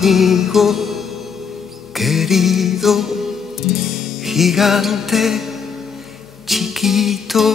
amigo querido, gigante, chiquito,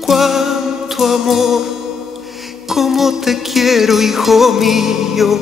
cuánto amor, cómo te quiero, hijo mío.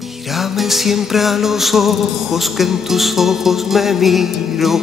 Mírame siempre a los ojos, que en tus ojos me miro.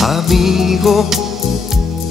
Amigo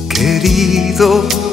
querido,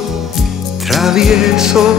travieso,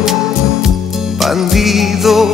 bandido,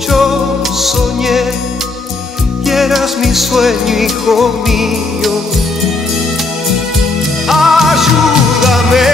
yo soñé y eras mi sueño, hijo mío. Ayúdame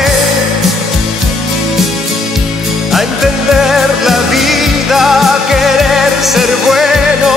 a entender la vida, a querer ser bueno,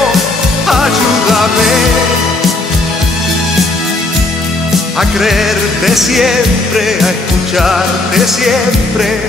ayúdame a creerte siempre, a escucharte siempre,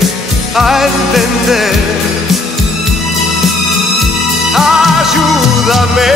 a entender. Ayúdame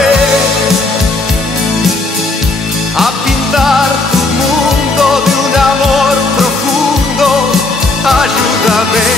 a pintar tu mundo de un amor profundo. Ayúdame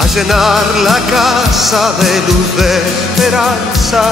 a llenar la casa de luz de esperanza.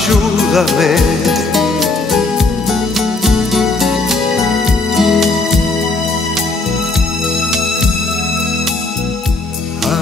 Ayúdame.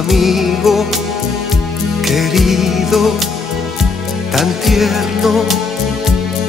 Amigo querido, tan tierno,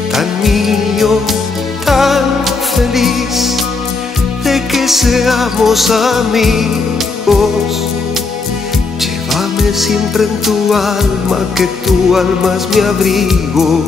tan mío, tan feliz de que seamos amigos. Llévame siempre en tu alma, que tu alma es mi abrigo.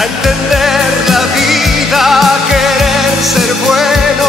A entender la vida, a querer ser bueno.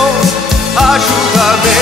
Ayúdame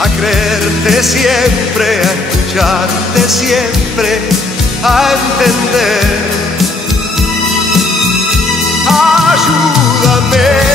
a creerte siempre, a escucharte siempre, a entender. Ayúdame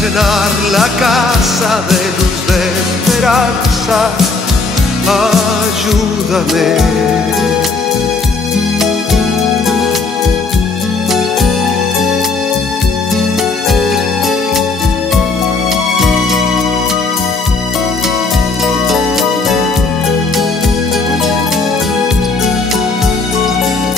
llenar la casa de luz de esperanza. Ayúdame.